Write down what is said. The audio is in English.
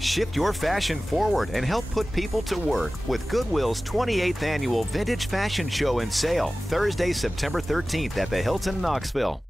Shift your fashion forward and help put people to work with Goodwill's 28th annual Vintage Fashion Show and Sale, Thursday, September 13th at the Hilton Knoxville.